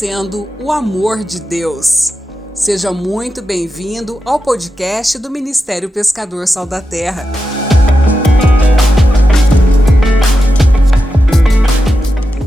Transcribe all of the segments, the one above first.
conhecendo o amor de Deus. Seja muito bem-vindo ao podcast do Ministério Pescador Sal da Terra.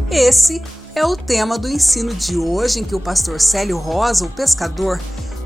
Esse é o tema do ensino de hoje, em que o pastor Célio Rosa, o pescador,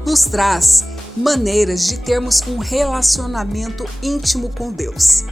nos traz maneiras de termos um relacionamento íntimo com Deus.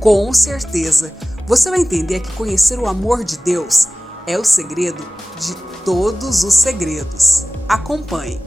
Com certeza, você vai entender que conhecer o amor de Deus é o segredo de todos os segredos. Acompanhe.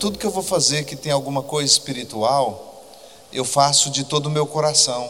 Tudo que eu vou fazer que tem alguma coisa espiritual, eu faço de todo o meu coração.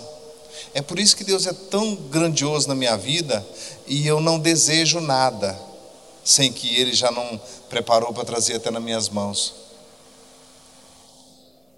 É por isso que Deus é tão grandioso na minha vida e eu não desejo nada sem que Ele já não preparou para trazer até nas minhas mãos.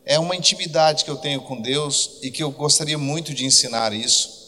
É uma intimidade que eu tenho com Deus e que eu gostaria muito de ensinar isso.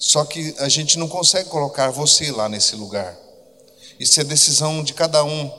Só que a gente não consegue colocar você lá nesse lugar. Isso é decisão de cada um.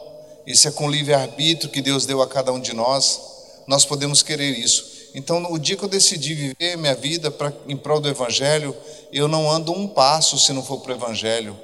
Isso é com livre-arbítrio que Deus deu a cada um de nós. Nós podemos querer isso. Então, no dia que eu decidi viver minha vida pra, em prol do Evangelho, eu não ando um passo se não for para o Evangelho.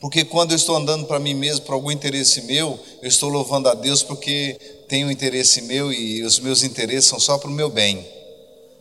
Porque quando eu estou andando para mim mesmo, para algum interesse meu, eu estou louvando a Deus porque tem um interesse meu e os meus interesses são só para o meu bem.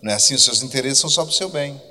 Não é assim? Os seus interesses são só para o seu bem.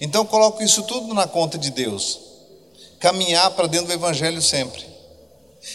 Então coloco isso tudo na conta de Deus. Caminhar para dentro do evangelho sempre.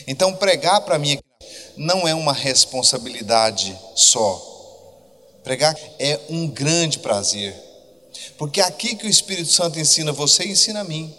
Então pregar para mim não é uma responsabilidade só. Pregar é um grande prazer. Porque é aqui que o Espírito Santo ensina você e ensina a mim.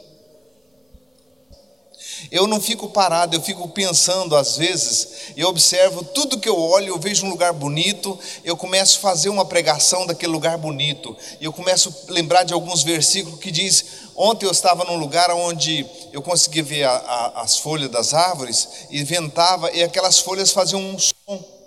Eu não fico parado, eu fico pensando às vezes, eu observo tudo que eu olho, eu vejo um lugar bonito, eu começo a fazer uma pregação daquele lugar bonito, e eu começo a lembrar de alguns versículos que diz: ontem eu estava num lugar onde eu conseguia ver a, a, as folhas das árvores e ventava e aquelas folhas faziam um som.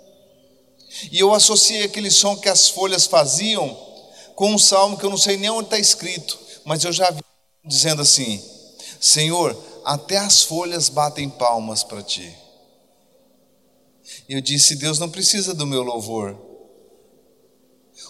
E eu associei aquele som que as folhas faziam com um salmo que eu não sei nem onde está escrito, mas eu já vi dizendo assim: Senhor, até as folhas batem palmas para ti. Eu disse: Deus não precisa do meu louvor.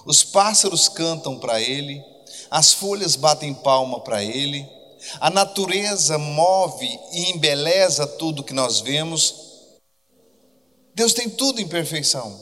Os pássaros cantam para Ele, as folhas batem palma para Ele, a natureza move e embeleza tudo que nós vemos. Deus tem tudo em perfeição.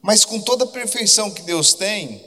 Mas com toda a perfeição que Deus tem,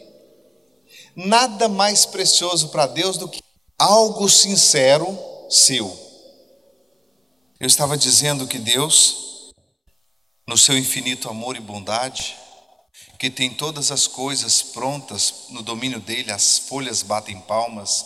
nada mais precioso para Deus do que algo sincero seu. Eu estava dizendo que Deus, no seu infinito amor e bondade, que tem todas as coisas prontas no domínio dele, as folhas batem palmas,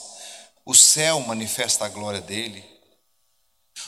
o céu manifesta a glória dele,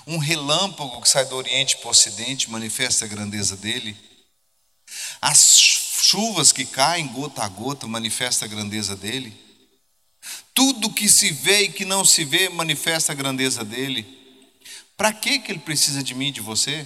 um relâmpago que sai do oriente para o ocidente manifesta a grandeza dele, as chuvas que caem gota a gota manifesta a grandeza dele. Tudo que se vê e que não se vê manifesta a grandeza dele. Para que que ele precisa de mim, de você?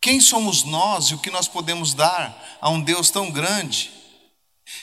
Quem somos nós e o que nós podemos dar a um Deus tão grande,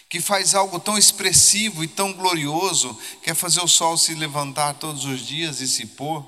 que faz algo tão expressivo e tão glorioso, que é fazer o sol se levantar todos os dias e se pôr,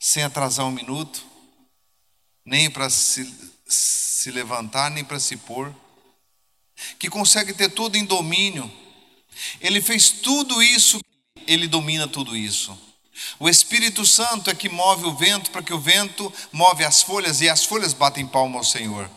sem atrasar um minuto, nem para se, se levantar, nem para se pôr, que consegue ter tudo em domínio, ele fez tudo isso, ele domina tudo isso. O Espírito Santo é que move o vento para que o vento move as folhas e as folhas batem palma ao Senhor.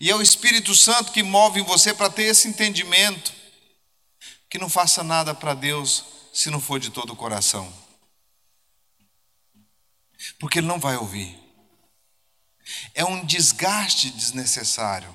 E é o Espírito Santo que move em você para ter esse entendimento que não faça nada para Deus se não for de todo o coração. Porque ele não vai ouvir. É um desgaste desnecessário.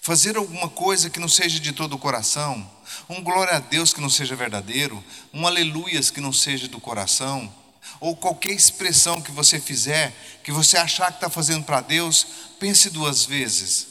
Fazer alguma coisa que não seja de todo o coração, um glória a Deus que não seja verdadeiro, um aleluias que não seja do coração, ou qualquer expressão que você fizer, que você achar que está fazendo para Deus, pense duas vezes.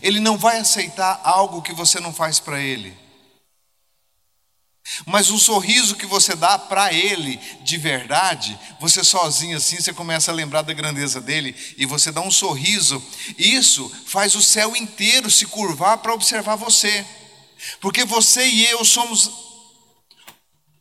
Ele não vai aceitar algo que você não faz para Ele. Mas um sorriso que você dá para ele de verdade, você sozinho assim, você começa a lembrar da grandeza dele e você dá um sorriso. Isso faz o céu inteiro se curvar para observar você. Porque você e eu somos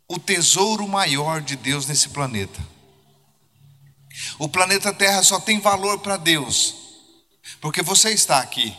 o tesouro maior de Deus nesse planeta. O planeta Terra só tem valor para Deus, porque você está aqui.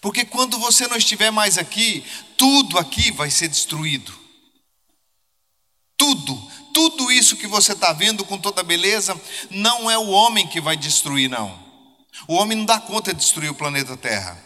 Porque quando você não estiver mais aqui, tudo aqui vai ser destruído. Tudo, tudo isso que você está vendo com toda beleza, não é o homem que vai destruir, não. O homem não dá conta de destruir o planeta Terra.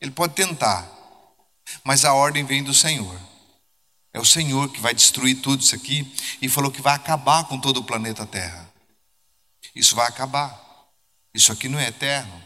Ele pode tentar, mas a ordem vem do Senhor. É o Senhor que vai destruir tudo isso aqui e falou que vai acabar com todo o planeta Terra. Isso vai acabar. Isso aqui não é eterno.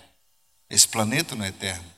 Esse planeta não é eterno.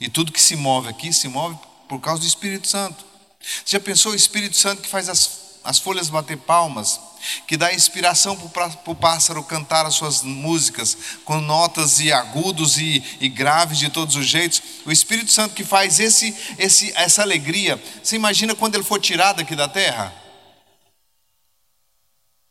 E tudo que se move aqui se move por causa do Espírito Santo. Você já pensou o Espírito Santo que faz as, as folhas bater palmas? Que dá inspiração para o pássaro cantar as suas músicas com notas e agudos e, e graves de todos os jeitos. O Espírito Santo que faz esse, esse, essa alegria. Você imagina quando ele for tirado aqui da terra?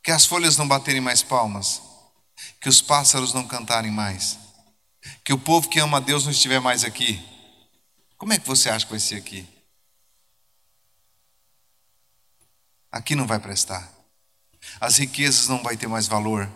Que as folhas não baterem mais palmas, que os pássaros não cantarem mais que o povo que ama a Deus não estiver mais aqui, como é que você acha que vai ser aqui? Aqui não vai prestar. As riquezas não vai ter mais valor.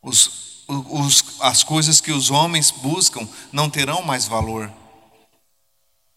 Os, os, as coisas que os homens buscam não terão mais valor.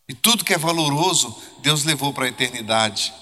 E tudo que é valoroso, Deus levou para a eternidade.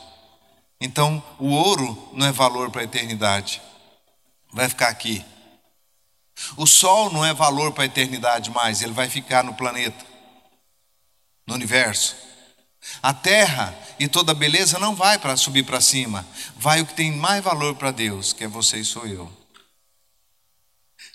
Então, o ouro não é valor para a eternidade. Vai ficar aqui. O Sol não é valor para a eternidade mais, ele vai ficar no planeta, no universo. A terra e toda a beleza não vai para subir para cima, vai o que tem mais valor para Deus, que é você e sou eu.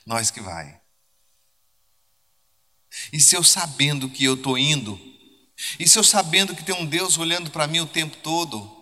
Nós que vai. E se eu sabendo que eu estou indo, e se eu sabendo que tem um Deus olhando para mim o tempo todo,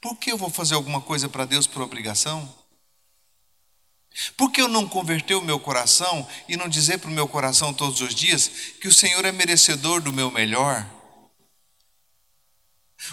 por que eu vou fazer alguma coisa para Deus por obrigação? Por que eu não converter o meu coração e não dizer para o meu coração todos os dias que o Senhor é merecedor do meu melhor?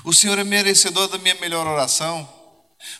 O Senhor é merecedor da minha melhor oração.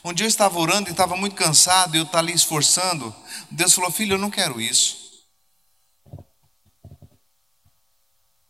Um dia eu estava orando e estava muito cansado e eu estava ali esforçando. Deus falou: Filho, eu não quero isso.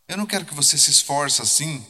Eu não quero que você se esforce assim.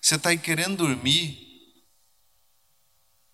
Você está aí querendo dormir.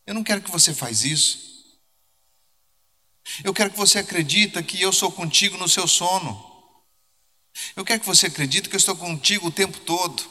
Eu não quero que você faz isso. Eu quero que você acredite que eu sou contigo no seu sono. Eu quero que você acredite que eu estou contigo o tempo todo.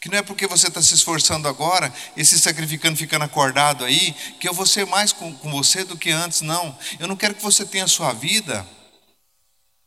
Que não é porque você está se esforçando agora e se sacrificando, ficando acordado aí, que eu vou ser mais com, com você do que antes, não. Eu não quero que você tenha a sua vida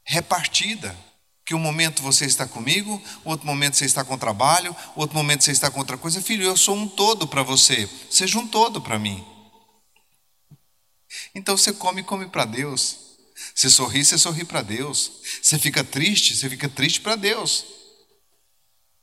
repartida. Que um momento você está comigo, outro momento você está com o trabalho, outro momento você está com outra coisa. Filho, eu sou um todo para você, seja um todo para mim. Então você come, come para Deus. Você sorri, você sorri para Deus. Você fica triste, você fica triste para Deus.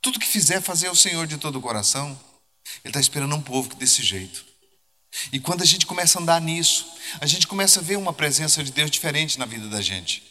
Tudo que fizer, fazer ao Senhor de todo o coração. Ele está esperando um povo desse jeito. E quando a gente começa a andar nisso, a gente começa a ver uma presença de Deus diferente na vida da gente.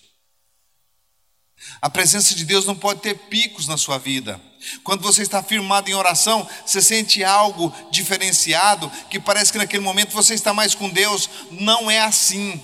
A presença de Deus não pode ter picos na sua vida. Quando você está firmado em oração, você sente algo diferenciado, que parece que naquele momento você está mais com Deus. Não é assim.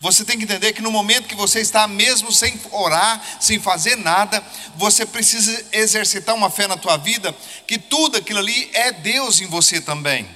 Você tem que entender que no momento que você está mesmo sem orar, sem fazer nada, você precisa exercitar uma fé na tua vida, que tudo aquilo ali é Deus em você também.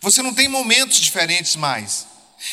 Você não tem momentos diferentes mais.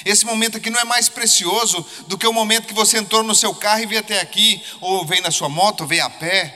Esse momento aqui não é mais precioso do que o momento que você entrou no seu carro e veio até aqui, ou veio na sua moto, ou veio a pé.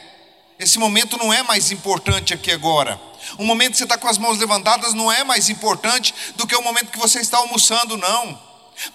Esse momento não é mais importante aqui agora. O momento que você está com as mãos levantadas não é mais importante do que o momento que você está almoçando, não.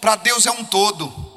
Para Deus é um todo.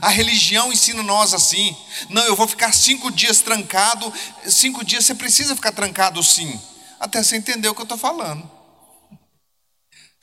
A religião ensina nós assim. Não, eu vou ficar cinco dias trancado. Cinco dias você precisa ficar trancado sim. Até você entender o que eu estou falando.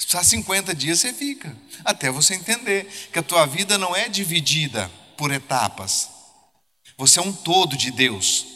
Se precisar 50 dias, você fica. Até você entender que a tua vida não é dividida por etapas. Você é um todo de Deus.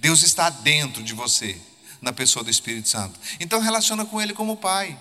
Deus está dentro de você, na pessoa do Espírito Santo. Então relaciona com Ele como pai.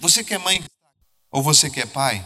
Você que é mãe ou você que é pai,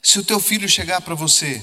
se o teu filho chegar para você,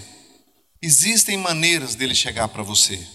existem maneiras dele chegar para você,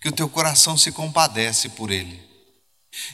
que o teu coração se compadece por ele.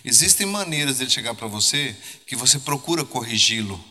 Existem maneiras de ele chegar para você que você procura corrigi-lo.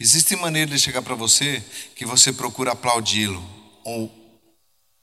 Existem maneiras de chegar para você que você procura aplaudi-lo ou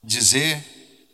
dizer,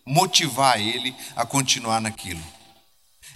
motivar ele a continuar naquilo.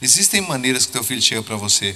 Existem maneiras que teu filho chega para você.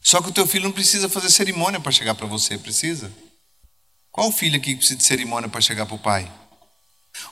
Só que o teu filho não precisa fazer cerimônia para chegar para você, precisa? Qual filho aqui que precisa de cerimônia para chegar para o pai?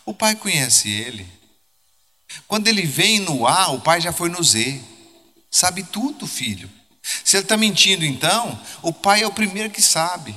O pai conhece ele. Quando ele vem no A, o pai já foi no Z. Sabe tudo, filho. Se ele está mentindo, então, o pai é o primeiro que sabe.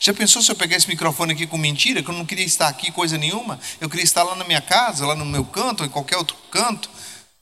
Já pensou se eu pegar esse microfone aqui com mentira, que eu não queria estar aqui coisa nenhuma? Eu queria estar lá na minha casa, lá no meu canto, ou em qualquer outro canto.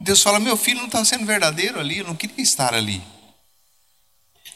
Deus fala: meu filho não está sendo verdadeiro ali, eu não queria estar ali.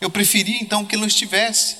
Eu preferia então que ele não estivesse.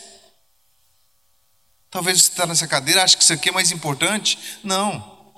Talvez você está nessa cadeira, acha que isso aqui é mais importante. Não.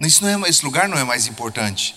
Isso não é, esse lugar não é mais importante.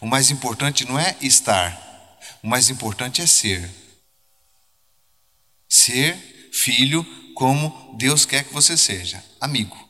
O mais importante não é estar. O mais importante é ser. Ser filho como Deus quer que você seja, amigo.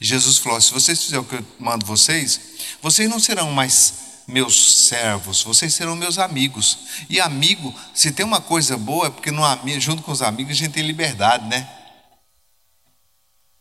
Jesus falou: se vocês fizerem o que eu mando vocês, vocês não serão mais meus servos, vocês serão meus amigos. E amigo, se tem uma coisa boa, é porque no, junto com os amigos a gente tem liberdade, né?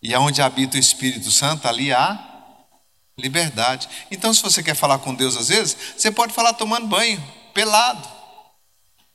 E aonde habita o Espírito Santo, ali há liberdade. Então, se você quer falar com Deus às vezes, você pode falar tomando banho, pelado.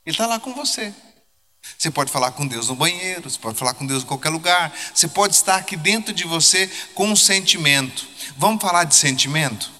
Ele está lá com você. Você pode falar com Deus no banheiro, você pode falar com Deus em qualquer lugar. Você pode estar aqui dentro de você com um sentimento. Vamos falar de sentimento?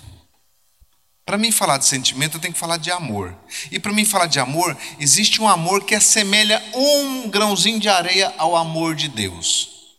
Para mim falar de sentimento, eu tenho que falar de amor. E para mim falar de amor, existe um amor que assemelha um grãozinho de areia ao amor de Deus,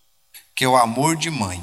que é o amor de mãe.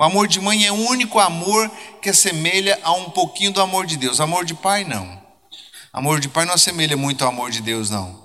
O amor de mãe é o único amor que assemelha a um pouquinho do amor de Deus. Amor de pai, não. Amor de pai não assemelha muito ao amor de Deus, não.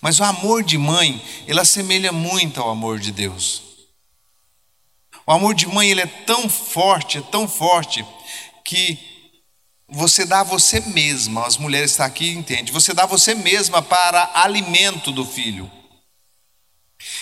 Mas o amor de mãe, ele assemelha muito ao amor de Deus. O amor de mãe ele é tão forte, é tão forte que você dá a você mesma, as mulheres estão aqui entende, você dá a você mesma para alimento do filho.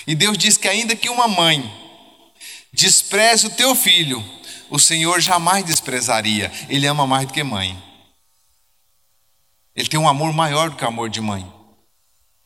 E Deus diz que ainda que uma mãe despreze o teu filho, o Senhor jamais desprezaria. Ele ama mais do que mãe. Ele tem um amor maior do que o amor de mãe.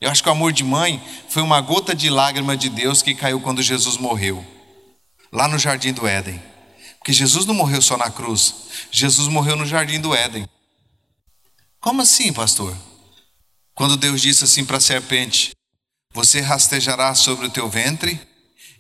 Eu acho que o amor de mãe foi uma gota de lágrima de Deus que caiu quando Jesus morreu lá no jardim do Éden. Porque Jesus não morreu só na cruz, Jesus morreu no jardim do Éden. Como assim, pastor? Quando Deus disse assim para a serpente: Você rastejará sobre o teu ventre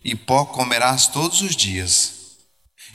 e pó comerás todos os dias.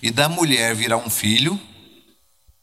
E da mulher virá um filho,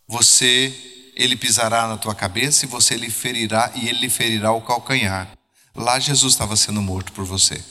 você ele pisará na tua cabeça e você lhe ferirá e ele lhe ferirá o calcanhar. Lá Jesus estava sendo morto por você.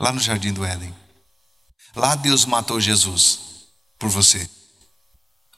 Lá no jardim do Éden. Lá Deus matou Jesus por você.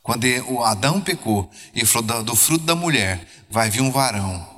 Quando o Adão pecou e falou do fruto da mulher, vai vir um varão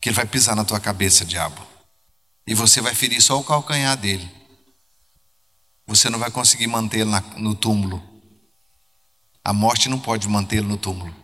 que ele vai pisar na tua cabeça, diabo. E você vai ferir só o calcanhar dele. Você não vai conseguir mantê-lo no túmulo. A morte não pode mantê-lo no túmulo.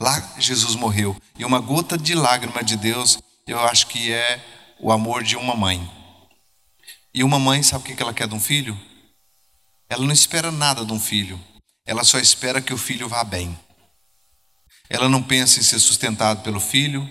Lá Jesus morreu. E uma gota de lágrima de Deus, eu acho que é o amor de uma mãe. E uma mãe, sabe o que ela quer de um filho? Ela não espera nada de um filho. Ela só espera que o filho vá bem. Ela não pensa em ser sustentado pelo filho.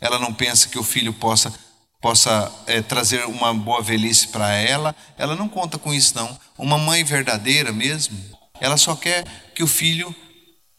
Ela não pensa que o filho possa possa é, trazer uma boa velhice para ela. Ela não conta com isso não. Uma mãe verdadeira mesmo, ela só quer que o filho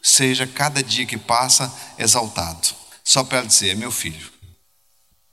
seja cada dia que passa exaltado. Só para ela dizer: é meu filho.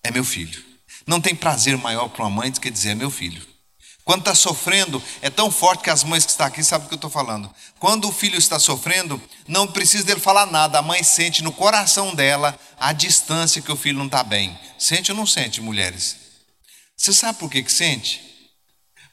É meu filho. Não tem prazer maior para uma mãe do que dizer: é meu filho. Quando está sofrendo, é tão forte que as mães que estão aqui sabem do que eu estou falando. Quando o filho está sofrendo, não precisa dele falar nada, a mãe sente no coração dela a distância que o filho não está bem. Sente ou não sente, mulheres? Você sabe por que, que sente?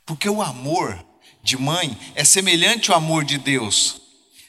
Porque o amor de mãe é semelhante ao amor de Deus.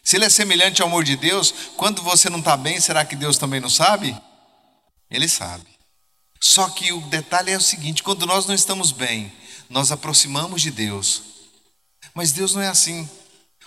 Se ele é semelhante ao amor de Deus, quando você não está bem, será que Deus também não sabe? Ele sabe. Só que o detalhe é o seguinte: quando nós não estamos bem, nós aproximamos de Deus. Mas Deus não é assim.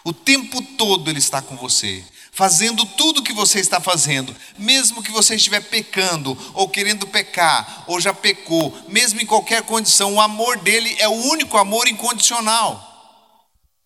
O tempo todo Ele está com você, fazendo tudo o que você está fazendo, mesmo que você estiver pecando, ou querendo pecar, ou já pecou, mesmo em qualquer condição, o amor dele é o único amor incondicional.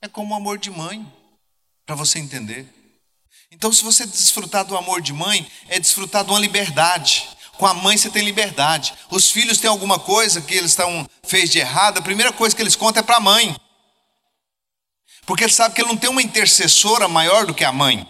É como o amor de mãe, para você entender. Então, se você desfrutar do amor de mãe, é desfrutar de uma liberdade. Com a mãe você tem liberdade. Os filhos têm alguma coisa que eles estão fez de errado, a primeira coisa que eles contam é para a mãe. Porque ele sabe que ele não tem uma intercessora maior do que a mãe.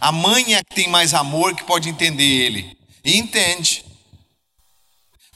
A mãe é que tem mais amor que pode entender ele. E entende.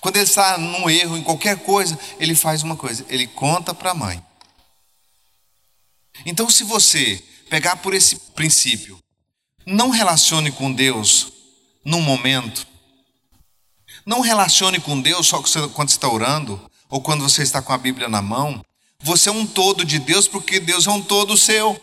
Quando ele está num erro, em qualquer coisa, ele faz uma coisa: ele conta para a mãe. Então, se você pegar por esse princípio, não relacione com Deus num momento, não relacione com Deus só quando está orando ou quando você está com a Bíblia na mão. Você é um todo de Deus porque Deus é um todo seu.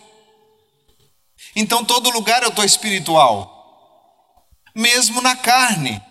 Então, todo lugar eu estou espiritual, mesmo na carne.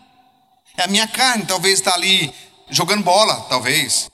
É a minha carne, talvez está ali jogando bola, talvez.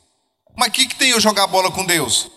Mas o que, que tem eu jogar bola com Deus?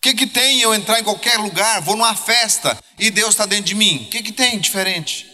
O que, que tem eu entrar em qualquer lugar, vou numa festa e Deus está dentro de mim? O que, que tem diferente?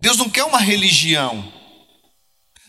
Deus não quer uma religião.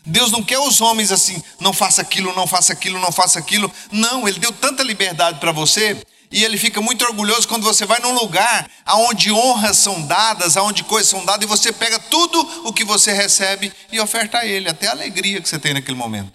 Deus não quer os homens assim, não faça aquilo, não faça aquilo, não faça aquilo. Não, Ele deu tanta liberdade para você e ele fica muito orgulhoso quando você vai num lugar aonde honras são dadas, aonde coisas são dadas, e você pega tudo o que você recebe e oferta a ele, até a alegria que você tem naquele momento.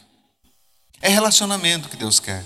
É relacionamento que Deus quer.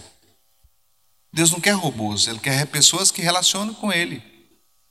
Deus não quer robôs, Ele quer pessoas que relacionam com Ele.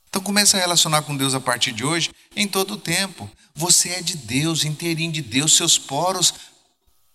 Então comece a relacionar com Deus a partir de hoje, em todo o tempo. Você é de Deus, inteirinho de Deus, seus poros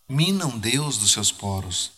minam Deus dos seus poros.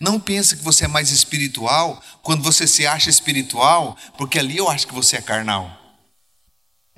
Não pense que você é mais espiritual quando você se acha espiritual, porque ali eu acho que você é carnal.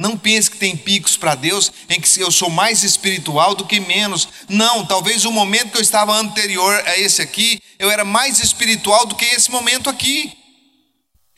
Não pense que tem picos para Deus em que eu sou mais espiritual do que menos. Não, talvez o momento que eu estava anterior a esse aqui, eu era mais espiritual do que esse momento aqui.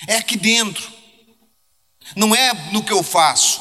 É aqui dentro. Não é no que eu faço.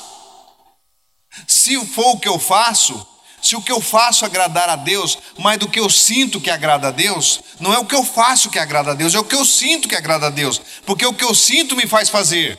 Se for o que eu faço, se o que eu faço agradar a Deus mais do que eu sinto que agrada a Deus, não é o que eu faço que agrada a Deus, é o que eu sinto que agrada a Deus, porque o que eu sinto me faz fazer.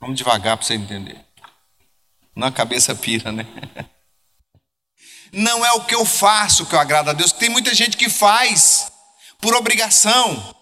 Vamos devagar para você entender. Na cabeça pira, né? Não é o que eu faço que eu agrada a Deus, tem muita gente que faz por obrigação,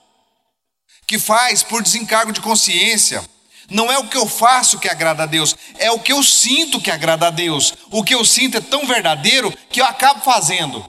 que faz por desencargo de consciência não é o que eu faço que agrada a Deus, é o que eu sinto que agrada a Deus. O que eu sinto é tão verdadeiro que eu acabo fazendo.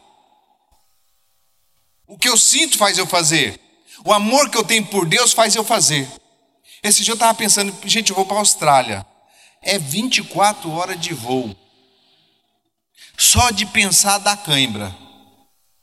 O que eu sinto faz eu fazer. O amor que eu tenho por Deus faz eu fazer. Esse dia eu estava pensando, gente, eu vou para a Austrália. É 24 horas de voo. Só de pensar da cãibra.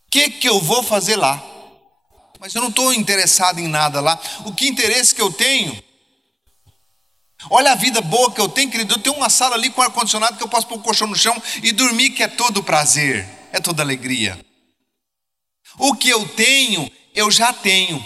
O que, que eu vou fazer lá? Mas eu não estou interessado em nada lá. O que interesse que eu tenho Olha a vida boa que eu tenho, querido. Eu tenho uma sala ali com ar-condicionado que eu posso pôr o colchão no chão e dormir, que é todo prazer, é toda alegria. O que eu tenho, eu já tenho.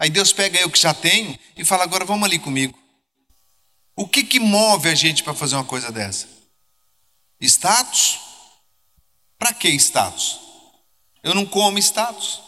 Aí Deus pega eu que já tenho e fala: agora vamos ali comigo. O que, que move a gente para fazer uma coisa dessa? Status? Para que status? Eu não como status.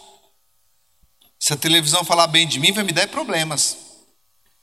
Se a televisão falar bem de mim, vai me dar problemas.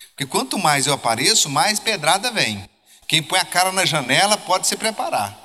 Porque quanto mais eu apareço, mais pedrada vem. Quem põe a cara na janela pode se preparar.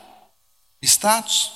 Status,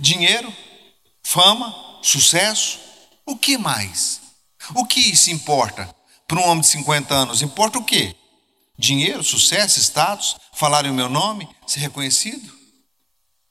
dinheiro, fama, sucesso. O que mais? O que isso importa para um homem de 50 anos? Importa o quê? Dinheiro, sucesso, status, falarem o meu nome, ser reconhecido?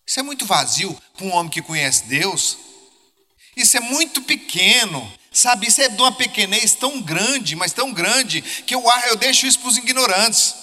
Isso é muito vazio para um homem que conhece Deus. Isso é muito pequeno Sabe, isso é de uma pequenez tão grande, mas tão grande, que eu, eu deixo isso para os ignorantes.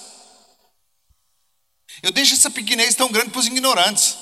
Eu deixo essa pequenez tão grande para os ignorantes.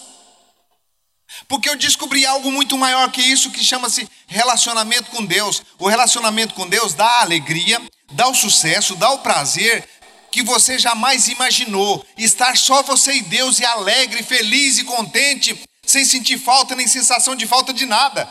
Porque eu descobri algo muito maior que isso, que chama-se relacionamento com Deus. O relacionamento com Deus dá alegria, dá o sucesso, dá o prazer que você jamais imaginou. Estar só você e Deus e alegre, feliz e contente, sem sentir falta nem sensação de falta de nada.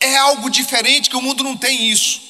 É algo diferente que o mundo não tem isso.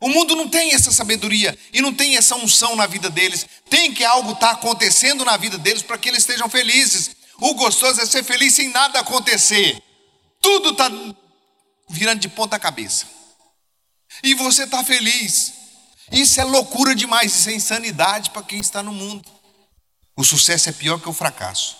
O mundo não tem essa sabedoria e não tem essa unção na vida deles. Tem que algo estar tá acontecendo na vida deles para que eles estejam felizes. O gostoso é ser feliz sem nada acontecer. Tudo está virando de ponta cabeça. E você está feliz. Isso é loucura demais, isso é insanidade para quem está no mundo. O sucesso é pior que o fracasso.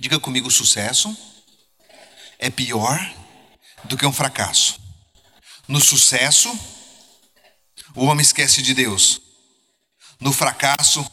Diga comigo: o sucesso é pior do que um fracasso. No sucesso, o homem esquece de Deus. No fracasso,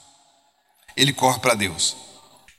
ele corre para Deus.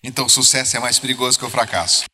Então, o sucesso é mais perigoso que o fracasso.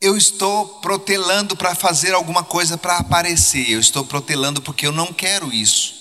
Eu estou protelando para fazer alguma coisa para aparecer. Eu estou protelando porque eu não quero isso.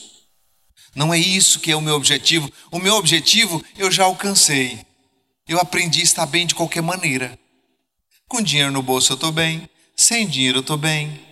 Não é isso que é o meu objetivo. O meu objetivo eu já alcancei. Eu aprendi a estar bem de qualquer maneira. Com dinheiro no bolso eu estou bem, sem dinheiro eu estou bem.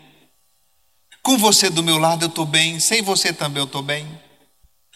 Com você do meu lado eu estou bem, sem você também eu estou bem.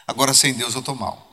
Agora sem Deus eu estou mal.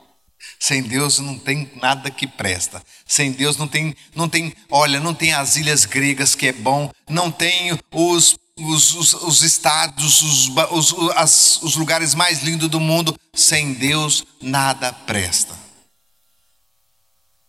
Sem Deus não tem nada que presta. Sem Deus não tem, não tem, olha, não tem as ilhas gregas que é bom, não tem os os, os, os estados, os, os, as, os lugares mais lindos do mundo. Sem Deus nada presta.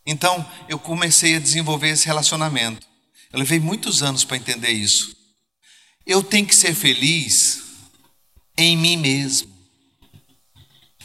Então eu comecei a desenvolver esse relacionamento. Eu levei muitos anos para entender isso. Eu tenho que ser feliz em mim mesmo.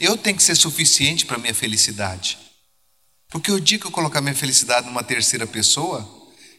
Eu tenho que ser suficiente para minha felicidade. Porque o dia que eu colocar minha felicidade numa terceira pessoa,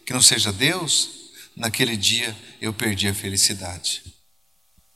que não seja Deus, naquele dia eu perdi a felicidade.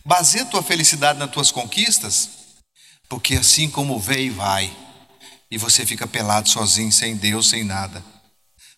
Baseia a tua felicidade nas tuas conquistas, porque assim como veio e vai, e você fica pelado sozinho, sem Deus, sem nada.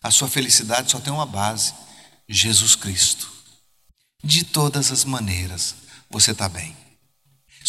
A sua felicidade só tem uma base: Jesus Cristo. De todas as maneiras, você está bem.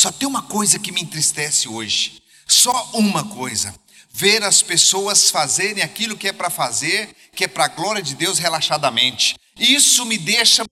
Só tem uma coisa que me entristece hoje, só uma coisa: ver as pessoas fazerem aquilo que é para fazer, que é para a glória de Deus relaxadamente. Isso me deixa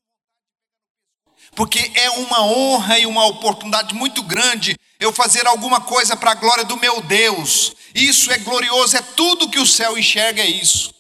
porque é uma honra e uma oportunidade muito grande eu fazer alguma coisa para a glória do meu Deus. Isso é glorioso, é tudo que o céu enxerga, é isso.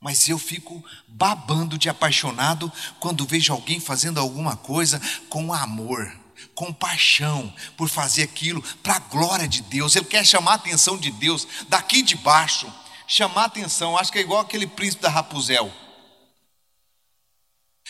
Mas eu fico babando de apaixonado quando vejo alguém fazendo alguma coisa com amor, com paixão, por fazer aquilo para a glória de Deus. Ele quer chamar a atenção de Deus daqui de baixo, chamar a atenção. Acho que é igual aquele príncipe da Rapuzel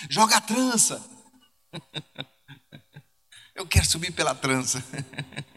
Joga a trança. Eu quero subir pela trança.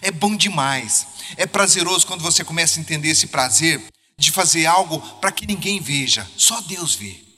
É bom demais. É prazeroso quando você começa a entender esse prazer de fazer algo para que ninguém veja, só Deus vê.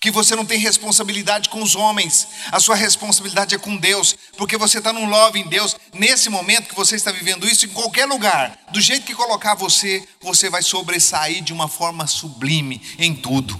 Que você não tem responsabilidade com os homens, a sua responsabilidade é com Deus, porque você está num love em Deus. Nesse momento que você está vivendo isso, em qualquer lugar, do jeito que colocar você, você vai sobressair de uma forma sublime em tudo.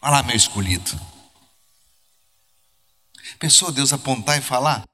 Olha lá, meu escolhido. Pensou Deus apontar e falar?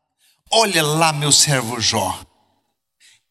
Olha lá, meu servo Jó,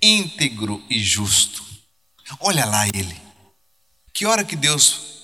íntegro e justo. Olha lá ele. Que hora que Deus,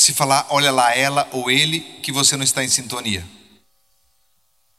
se falar, olha lá ela ou ele, que você não está em sintonia?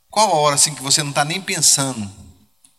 Qual a hora assim que você não está nem pensando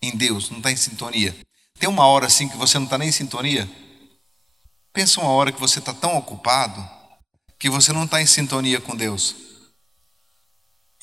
em Deus, não está em sintonia? Tem uma hora assim que você não está nem em sintonia? Pensa uma hora que você está tão ocupado que você não está em sintonia com Deus.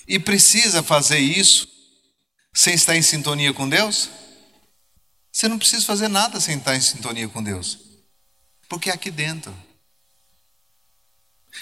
E precisa fazer isso sem estar em sintonia com Deus? Você não precisa fazer nada sem estar em sintonia com Deus. Porque é aqui dentro.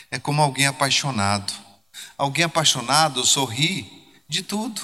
É como alguém apaixonado. Alguém apaixonado sorri de tudo.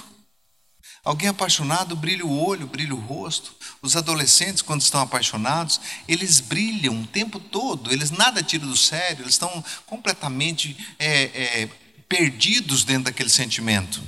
Alguém apaixonado brilha o olho, brilha o rosto. Os adolescentes, quando estão apaixonados, eles brilham o tempo todo, eles nada tiram do sério, eles estão completamente é, é, perdidos dentro daquele sentimento.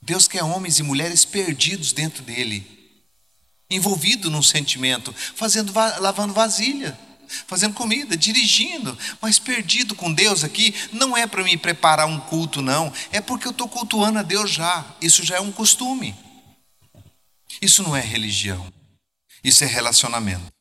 Deus quer homens e mulheres perdidos dentro dele, envolvido num sentimento, fazendo, lavando vasilha, fazendo comida, dirigindo, mas perdido com Deus aqui, não é para me preparar um culto, não, é porque eu estou cultuando a Deus já, isso já é um costume, isso não é religião. Isso é relacionamento.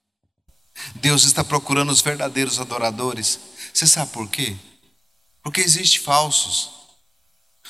Deus está procurando os verdadeiros adoradores. Você sabe por quê? Porque existem falsos.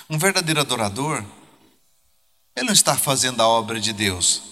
Um verdadeiro adorador, ele não está fazendo a obra de Deus.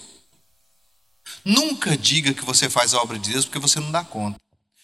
Nunca diga que você faz a obra de Deus porque você não dá conta.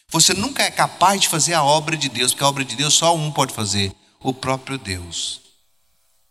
Você nunca é capaz de fazer a obra de Deus, porque a obra de Deus só um pode fazer: o próprio Deus.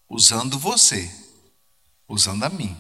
Usando você, usando a mim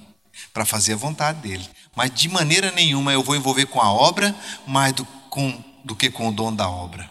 para fazer a vontade dele. Mas de maneira nenhuma eu vou envolver com a obra mais do, com, do que com o dono da obra.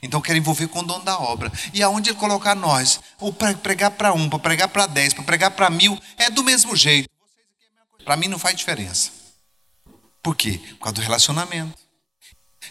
Então quero envolver com o dono da obra. E aonde ele colocar nós, ou para pregar para um, para pregar para dez, para pregar para mil, é do mesmo jeito. Para mim não faz diferença. Por quê? Por causa do relacionamento.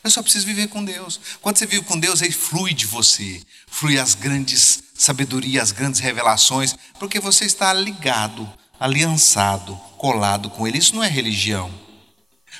Eu só preciso viver com Deus. Quando você vive com Deus, aí flui de você, flui as grandes sabedorias, as grandes revelações, porque você está ligado aliançado, colado com Ele. Isso não é religião.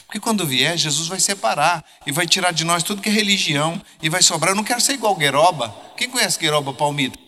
Porque quando vier, Jesus vai separar e vai tirar de nós tudo que é religião e vai sobrar. Eu não quero ser igual Gueroba. Quem conhece Gueroba palmito?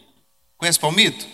Conhece palmito?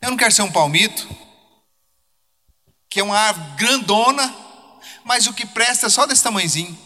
Eu não quero ser um palmito, que é uma árvore grandona, mas o que presta é só desse tamanhozinho.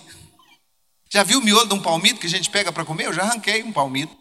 Já viu o miolo de um palmito que a gente pega para comer? Eu já arranquei um palmito.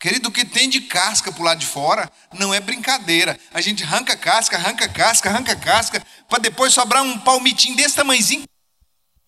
Querido, o que tem de casca para o lado de fora não é brincadeira. A gente arranca casca, arranca casca, arranca casca, para depois sobrar um palmitinho desse tamanhozinho.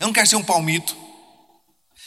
Eu não quero ser um palmito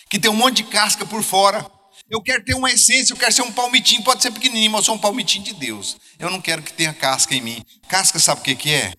que tem um monte de casca por fora. Eu quero ter uma essência, eu quero ser um palmitinho, pode ser pequenininho, mas eu sou um palmitinho de Deus. Eu não quero que tenha casca em mim. Casca sabe o que é?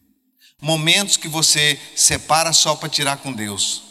Momentos que você separa só para tirar com Deus.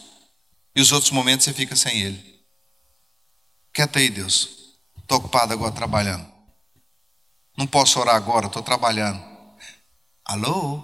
E os outros momentos você fica sem Ele. Quieta aí, Deus. Estou ocupado agora trabalhando. Não posso orar agora, estou trabalhando. Alô?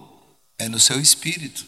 É no seu espírito.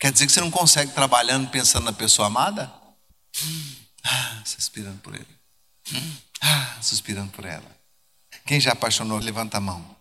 Quer dizer que você não consegue trabalhando pensando na pessoa amada? Ah, suspirando por ele. Ah, suspirando por ela. Quem já apaixonou, levanta a mão.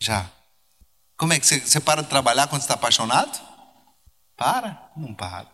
Já. Como é que você, você para de trabalhar quando está apaixonado? Para? Não para.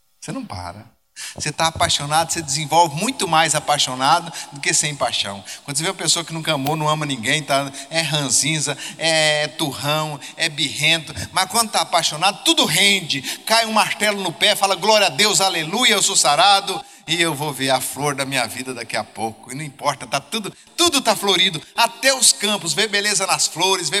Você não para. Você está apaixonado, você desenvolve muito mais apaixonado do que sem paixão. Quando você vê uma pessoa que nunca amou, não ama ninguém, tá, é ranzinza, é turrão, é birrento, mas quando está apaixonado, tudo rende. Cai um martelo no pé, fala glória a Deus, aleluia, eu sou sarado e eu vou ver a flor da minha vida daqui a pouco. E não importa, tá tudo, tudo tá florido, até os campos, vê beleza nas flores, vê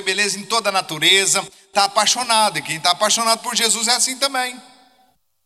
beleza em toda a natureza. Tá apaixonado, e quem está apaixonado por Jesus é assim também.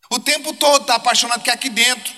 O tempo todo está apaixonado, que é aqui dentro.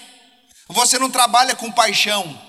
Você não trabalha com paixão.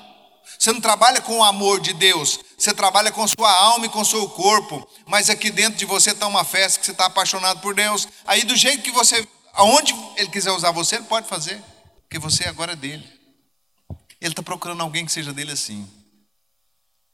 Você não trabalha com o amor de Deus. Você trabalha com sua alma e com seu corpo. Mas aqui dentro de você está uma festa que você está apaixonado por Deus. Aí do jeito que você, aonde Ele quiser usar você, Ele pode fazer. Porque você agora é dele. Ele está procurando alguém que seja dele assim.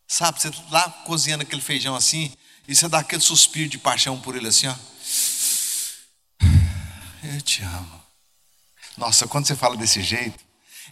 Sabe, você lá cozinhando aquele feijão assim, e você dá aquele suspiro de paixão por ele assim, ó. Eu te amo. Nossa, quando você fala desse jeito,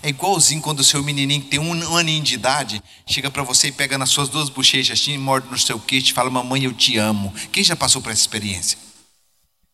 é igualzinho quando o seu menininho tem um aninho de idade, chega para você e pega nas suas duas bochechas assim, morde no seu queixo e fala: Mamãe, eu te amo. Quem já passou por essa experiência?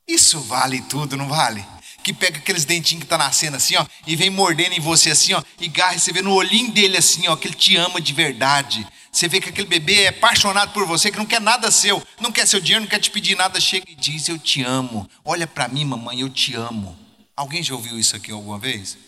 Isso vale tudo, não vale? Que pega aqueles dentinhos que tá nascendo assim, ó, e vem mordendo em você assim, ó, e garra, você vê no olhinho dele assim, ó, que ele te ama de verdade. Você vê que aquele bebê é apaixonado por você, que não quer nada seu, não quer seu dinheiro, não quer te pedir nada, chega e diz: Eu te amo. Olha para mim, mamãe, eu te amo. Alguém já ouviu isso aqui alguma vez?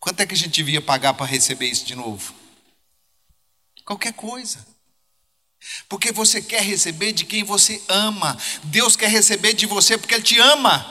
Quanto é que a gente devia pagar para receber isso de novo? Qualquer coisa. Porque você quer receber de quem você ama. Deus quer receber de você porque Ele te ama.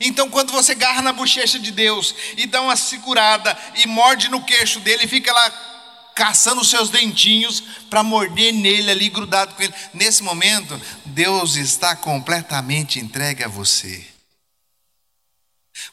Então, quando você garra na bochecha de Deus e dá uma segurada e morde no queixo dele, fica lá caçando os seus dentinhos para morder nele ali, grudado com ele. Nesse momento, Deus está completamente entregue a você.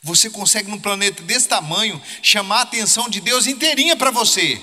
Você consegue, num planeta desse tamanho, chamar a atenção de Deus inteirinha para você.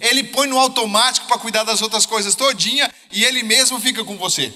Ele põe no automático para cuidar das outras coisas todinha e ele mesmo fica com você.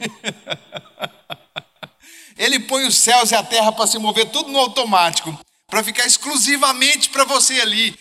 ele põe os céus e a terra para se mover tudo no automático, para ficar exclusivamente para você ali.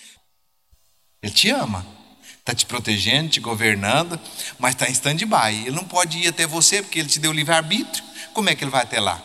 Ele te ama, está te protegendo, te governando, mas está em stand-by. Ele não pode ir até você porque ele te deu livre-arbítrio. Como é que ele vai até lá?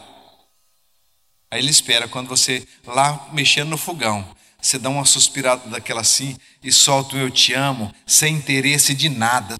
Aí ele espera quando você lá mexendo no fogão, você dá uma suspirada daquela assim e solta o eu te amo, sem interesse de nada.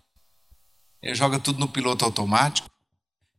Ele joga tudo no piloto automático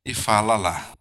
e fala lá.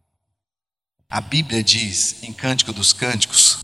A Bíblia diz, em Cântico dos Cânticos,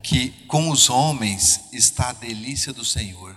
que com os homens está a delícia do Senhor.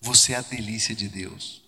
Você é a delícia de Deus.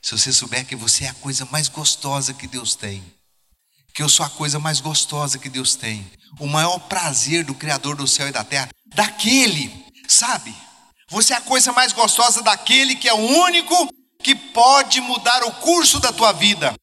Se você souber que você é a coisa mais gostosa que Deus tem, que eu sou a coisa mais gostosa que Deus tem, o maior prazer do Criador do céu e da terra, daquele, sabe? Você é a coisa mais gostosa daquele que é o único que pode mudar o curso da tua vida,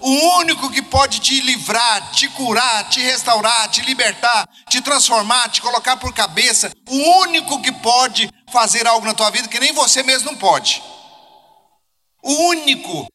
o único que pode te livrar, te curar, te restaurar, te libertar, te transformar, te colocar por cabeça, o único que pode fazer algo na tua vida que nem você mesmo não pode. O único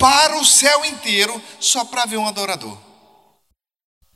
para o céu inteiro só para ver um adorador.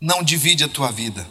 Não divide a tua vida.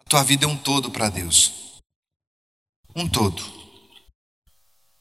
A tua vida é um todo para Deus. Um todo.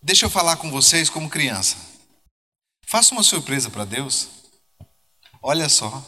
Deixa eu falar com vocês como criança. Faça uma surpresa para Deus. Olha só,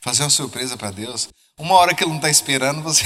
fazer uma surpresa para Deus. Uma hora que Ele não está esperando, você.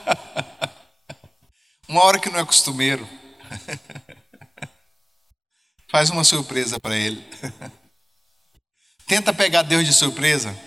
uma hora que não é costumeiro. Faz uma surpresa para ele. Tenta pegar Deus de surpresa.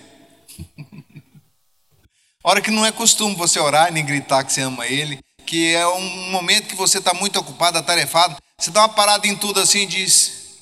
Hora que não é costume você orar nem gritar que você ama Ele, que é um momento que você está muito ocupado, atarefado. Você dá uma parada em tudo assim e diz: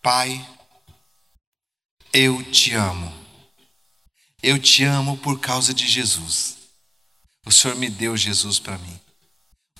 Pai, eu te amo. Eu te amo por causa de Jesus. O Senhor me deu Jesus para mim.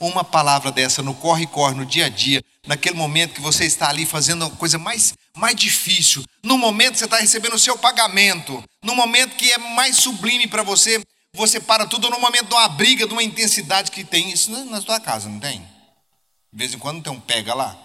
Uma palavra dessa no corre-corre, no dia a dia, naquele momento que você está ali fazendo a coisa mais, mais difícil, no momento que você está recebendo o seu pagamento, no momento que é mais sublime para você, você para tudo no momento de uma briga, de uma intensidade que tem isso na sua casa, não tem? De vez em quando tem um pega lá.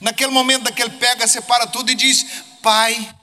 Naquele momento daquele pega, você para tudo e diz: Pai,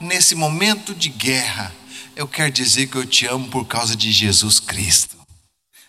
nesse momento de guerra, eu quero dizer que eu te amo por causa de Jesus Cristo.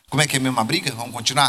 Como é que é a mesma briga? Vamos continuar?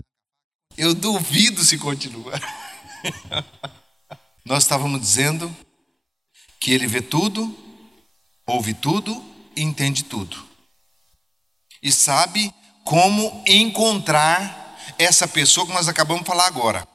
Eu duvido se continua. Nós estávamos dizendo que ele vê tudo, ouve tudo e entende tudo. E sabe como encontrar essa pessoa que nós acabamos de falar agora.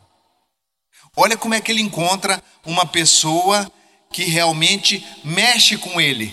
Olha como é que ele encontra uma pessoa que realmente mexe com ele.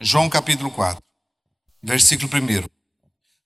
João capítulo 4, versículo 1.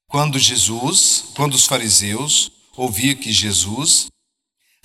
Quando Jesus, quando os fariseus ouviam que Jesus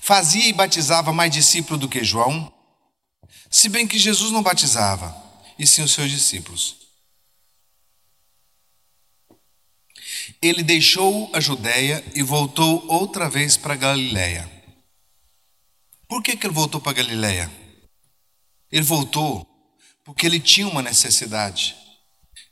fazia e batizava mais discípulos do que João, se bem que Jesus não batizava, e sim os seus discípulos. Ele deixou a Judéia e voltou outra vez para Galiléia. Por que, que ele voltou para Galiléia? Ele voltou porque ele tinha uma necessidade.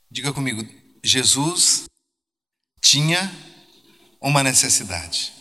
Diga comigo, Jesus tinha uma necessidade.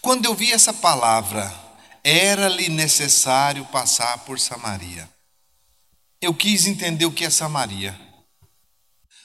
Quando eu vi essa palavra, era-lhe necessário passar por Samaria. Eu quis entender o que é Samaria.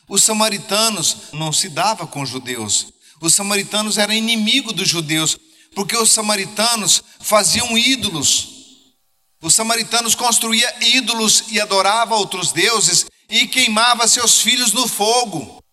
Os samaritanos não se dava com os judeus. Os samaritanos eram inimigos dos judeus, porque os samaritanos faziam ídolos. Os samaritanos construíam ídolos e adoravam outros deuses e queimava seus filhos no fogo.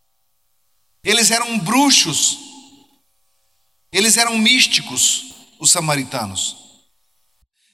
Eles eram bruxos. Eles eram místicos, os samaritanos.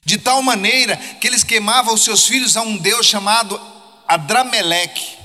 De tal maneira que eles queimavam os seus filhos a um deus chamado Adrameleque,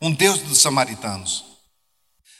um deus dos samaritanos.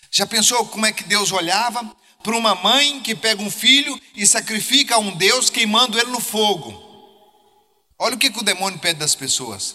Já pensou como é que Deus olhava para uma mãe que pega um filho e sacrifica a um deus queimando ele no fogo? Olha o que, que o demônio pede das pessoas.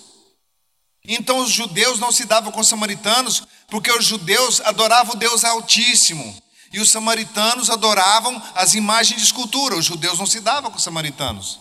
Então os judeus não se davam com os samaritanos, porque os judeus adoravam o Deus Altíssimo. E os samaritanos adoravam as imagens de escultura. Os judeus não se davam com os samaritanos,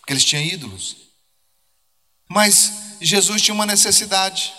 porque eles tinham ídolos. Mas Jesus tinha uma necessidade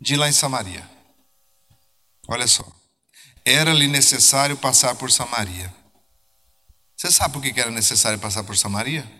de ir lá em Samaria. Olha só. Era-lhe necessário passar por Samaria. Você sabe por que era necessário passar por Samaria?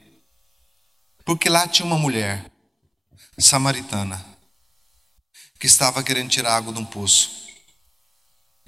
Porque lá tinha uma mulher samaritana que estava querendo tirar água de um poço,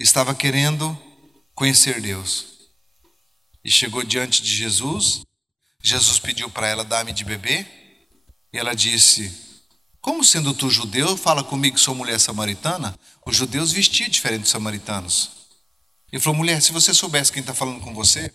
estava querendo conhecer Deus e chegou diante de Jesus. Jesus pediu para ela dar-me de beber e ela disse: Como sendo tu judeu, fala comigo que sou mulher samaritana? Os judeus vestiam diferente dos samaritanos. Ele falou: Mulher, se você soubesse quem está falando com você,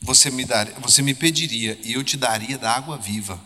você me, daria, você me pediria e eu te daria da água viva.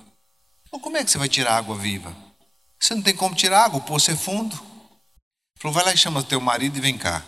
Ou como é que você vai tirar água viva? Você não tem como tirar água, o poço é fundo. Falou, vai lá e chama teu marido e vem cá.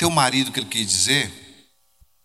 Teu marido, que ele quis dizer,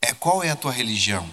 é qual é a tua religião?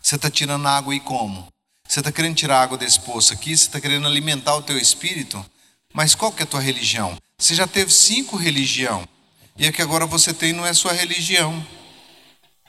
Você está tirando água e como? Você está querendo tirar água desse poço aqui, você está querendo alimentar o teu espírito, mas qual que é a tua religião? Você já teve cinco religiões, e a que agora você tem não é sua religião.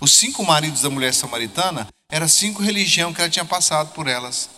Os cinco maridos da mulher samaritana eram cinco religiões que ela tinha passado por elas.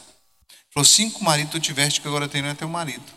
Falou: cinco maridos tu tiveste que agora tem não é teu marido.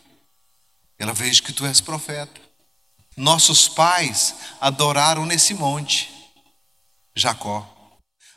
Ela vejo que tu és profeta. Nossos pais adoraram nesse monte, Jacó.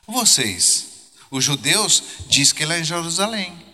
Vocês, os judeus, diz que ele é em Jerusalém.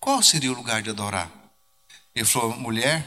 Qual seria o lugar de adorar? Ele falou: mulher,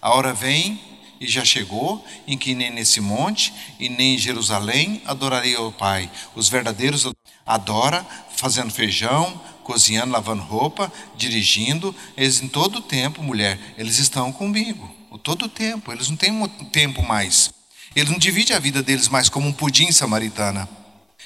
a hora vem e já chegou em que nem nesse monte e nem em Jerusalém adorarei ao Pai. Os verdadeiros adoram fazendo feijão, cozinhando, lavando roupa, dirigindo, eles em todo o tempo, mulher, eles estão comigo, o todo o tempo, eles não têm tempo mais. Eles não dividem a vida deles mais como um pudim samaritana,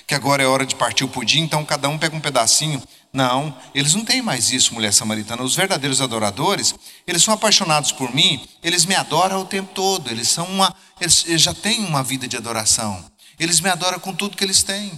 que agora é hora de partir o pudim, então cada um pega um pedacinho Não, eles não têm mais isso, mulher samaritana. Os verdadeiros adoradores, eles são apaixonados por mim, eles me adoram o tempo todo, eles são uma, eles, já têm uma vida de adoração. Eles me adoram com tudo que eles têm.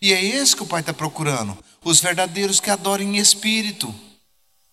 E é esse que o Pai está procurando. Os verdadeiros que adoram em espírito.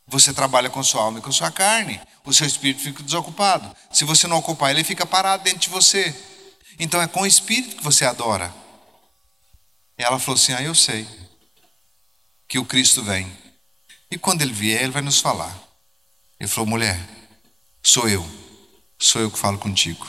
Você trabalha com sua alma e com sua carne. O seu espírito fica desocupado. Se você não ocupar, ele fica parado dentro de você. Então é com o espírito que você adora. Ela falou assim: Ah, eu sei que o Cristo vem. E quando ele vier, ele vai nos falar. Ele falou: mulher, sou eu, sou eu que falo contigo.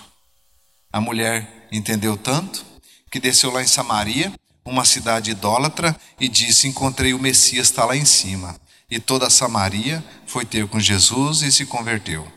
A mulher entendeu tanto que desceu lá em Samaria, uma cidade idólatra, e disse: Encontrei o Messias, está lá em cima. E toda Samaria foi ter com Jesus e se converteu.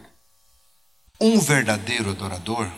Um verdadeiro adorador,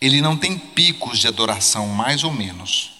ele não tem picos de adoração, mais ou menos.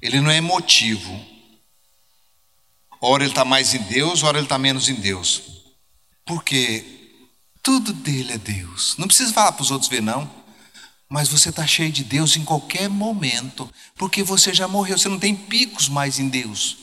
Ele não é emotivo, Ora ele está mais em Deus, ora ele está menos em Deus. Porque tudo dele é Deus. Não precisa falar para os outros ver, não. Mas você está cheio de Deus em qualquer momento. Porque você já morreu, você não tem picos mais em Deus.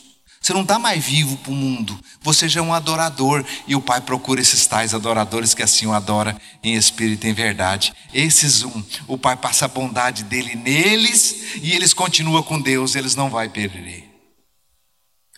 Você não está mais vivo para o mundo. Você já é um adorador. E o Pai procura esses tais adoradores que assim o adora em espírito e em verdade. Esses um, o Pai passa a bondade dele neles e eles continuam com Deus, eles não vão perder.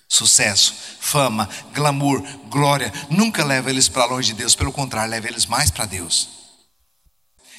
Sucesso, fama, glamour, glória, nunca leva eles para longe de Deus, pelo contrário, leva eles mais para Deus.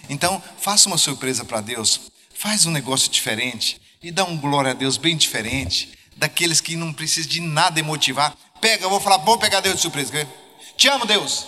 Então, faça uma surpresa para Deus, faz um negócio diferente e dá um glória a Deus bem diferente, daqueles que não precisam de nada emotivar. Pega, eu vou falar, vou pegar Deus de surpresa. Te amo, Deus.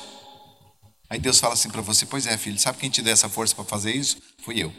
Aí Deus fala assim para você: Pois é, filho, sabe quem te deu essa força para fazer isso? Fui eu.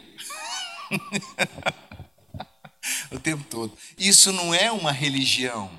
o tempo todo. Isso não é uma religião.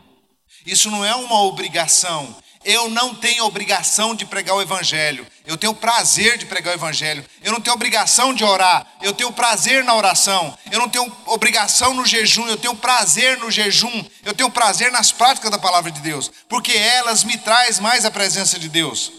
Isso não é uma obrigação. Eu não tenho obrigação de pregar o Evangelho. Eu tenho prazer de pregar o Evangelho. Eu não tenho obrigação de orar. Eu tenho prazer na oração. Eu não tenho obrigação no jejum. Eu tenho prazer no jejum. Eu tenho prazer nas práticas da palavra de Deus. Porque elas me traz mais a presença de Deus.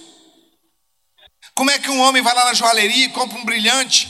Como é que um homem vai lá na joalheria e compra um brilhante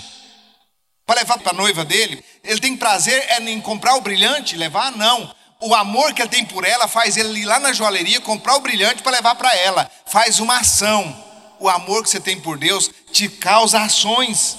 para levar para a noiva dele? Ele tem prazer em comprar o brilhante? Levar? Não o amor que ele tem por ela faz ele ir lá na joalheria comprar o brilhante para levar para ela. Faz uma ação. O amor que você tem por Deus te causa ações.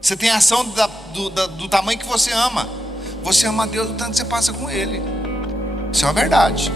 Você tem ação do, da, do tamanho que você ama. Você ama Deus do tanto que você passa com Ele. Isso é uma verdade.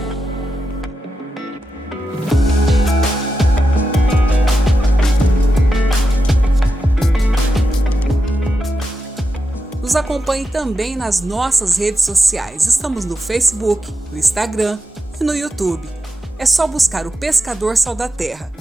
Nos acompanhe também nas nossas redes sociais. Estamos no Facebook, no Instagram e no YouTube. É só buscar o Pescador Sal da Terra.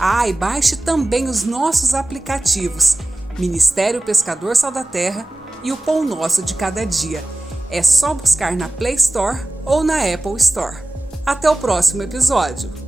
Ah, e baixe também os nossos aplicativos Ministério Pescador Sal da Terra e o Pão Nosso de Cada Dia. É só buscar na Play Store ou na Apple Store. Até o próximo episódio!